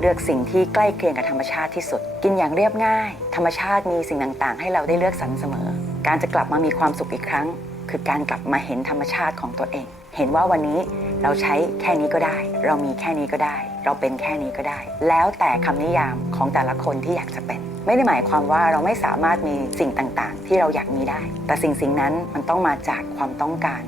เลือกสิ่งที่ใกล้เคียงกับธรรมชาติที่สุด กินอย่างเรียบง่าย ธรรมชาติมีสิ่งต่างๆ ให้เราได้เลือกสรรเสมอ การจะกลับมามีความสุขอีกครั้ง คือการกลับมาเห็นธรรมชาติของตัวเอง เห็นว่าวันนี้เราใช้แค่นี้ก็ได้ เรามีแค่นี้ก็ได้ เราเป็นแค่นี้ก็ได้ แล้วแต่คำนิยามของแต่ละคนที่อยากจะเป็น ไม่ได้หมายความว่าเราไม่สามารถมีสิ่งต่างๆ ที่เราอยากมีได้ แต่สิ่งสิ่งนั้นมันต้องมาจากความต้องการ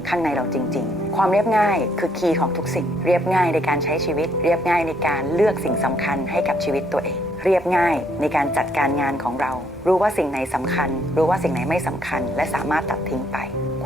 ข้างในเราจริง ๆ ความเรียบง่ายคือคีย์ของทุกสิ่ง เรียบง่ายในการใช้ชีวิต เรียบง่ายในการเลือกสิ่งสำคัญให้กับชีวิตตัวเอง เรียบง่ายในการจัดการงานของเรา รู้ว่าสิ่งไหนสำคัญ รู้ว่าสิ่งไหนไม่สำคัญ และสามารถตัดทิ้งไป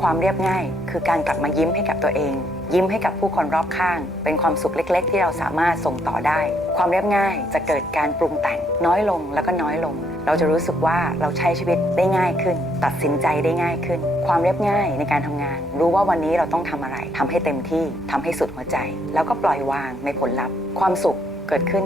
ความเรียบง่ายคือการกลับมายิ้มให้กับตัวเอง ยิ้มให้กับผู้คนรอบข้าง เป็นความสุขเล็ก ๆ ที่เราสามารถส่งต่อได้ ความเรียบง่ายจะเกิดการปรุงแต่งน้อยลงแล้วก็น้อยลง เราจะรู้สึกว่าเราใช้ชีวิตได้ง่ายขึ้น ตัดสินใจได้ง่ายขึ้น ความเรียบง่ายในการทำงาน รู้ว่าวันนี้เราต้องทำอะไรทำให้เต็มที่ทำให้สุดหัวใจ แล้วก็ปล่อยวางในผลลัพธ์ ความสุขเกิดขึ้น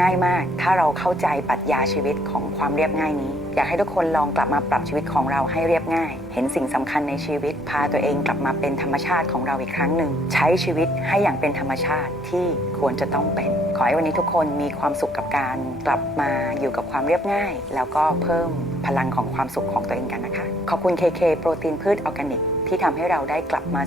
ง่ายมาก ถ้าเราเข้าใจปรัชญาชีวิตของความเรียบง่ายนี้ อยากให้ทุกคนลองกลับมาปรับชีวิตของเราให้เรียบง่าย เห็นสิ่งสำคัญในชีวิต พาตัวเองกลับมาเป็นธรรมชาติของเราอีกครั้งหนึ่ง ใช้ชีวิตให้อย่างเป็นธรรมชาติที่ควรจะต้องเป็น ขอให้วันนี้ทุกคนมีความสุขกับการกลับมาอยู่กับความเรียบง่าย แล้วก็เพิ่มพลังของความสุขของตัวเองกันนะคะ ขอบคุณ KK โปรตีนพืชออร์แกนิกที่ทำให้เราได้กลับมา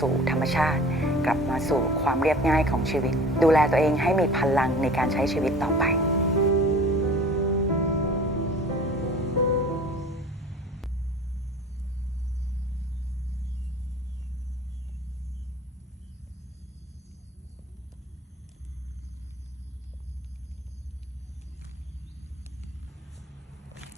สู่ธรรมชาติ กลับมาสู่ความเรียบง่ายของชีวิต ดูแลตัวเองให้มีพลังในการใช้ชีวิตต่อไป